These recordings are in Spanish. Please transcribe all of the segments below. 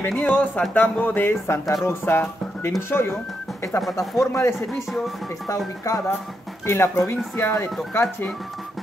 Bienvenidos al tambo de Santa Rosa de Michoyo. Esta plataforma de servicios está ubicada en la provincia de Tocache,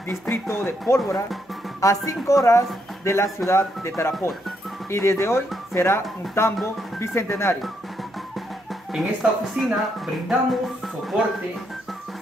distrito de Pólvora, a 5 horas de la ciudad de Tarapoto. Y desde hoy será un tambo bicentenario. En esta oficina brindamos soporte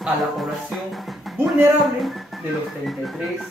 a la población vulnerable de los 33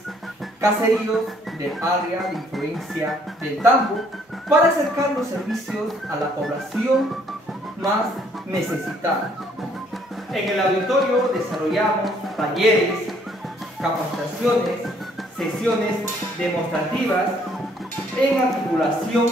caseríos del área de influencia del tambo para acercar los servicios a la población más necesitada. En el auditorio desarrollamos talleres, capacitaciones, sesiones demostrativas en articulación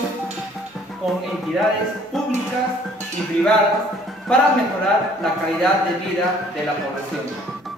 con entidades públicas y privadas para mejorar la calidad de vida de la población.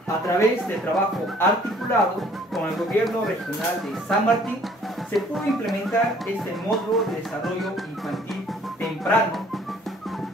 A través del trabajo articulado con el gobierno regional de San Martín, se pudo implementar este módulo de desarrollo infantil temprano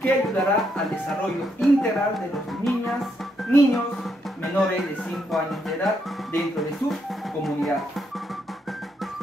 que ayudará al desarrollo integral de los niñas, niños menores de 5 años de edad dentro de su comunidad.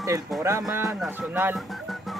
El programa nacional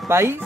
País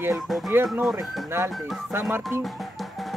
y el gobierno regional de San Martín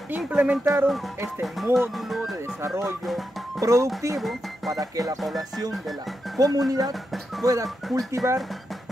implementaron este módulo de desarrollo productivo para que la población de la comunidad pueda cultivar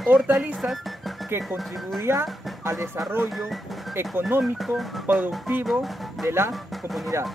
hortalizas que contribuirá al desarrollo económico productivo de la comunidad.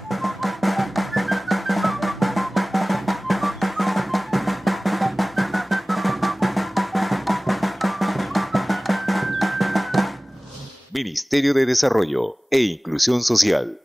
Ministerio de Desarrollo e Inclusión Social.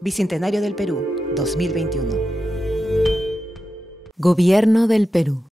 Bicentenario del Perú, 2021. Gobierno del Perú.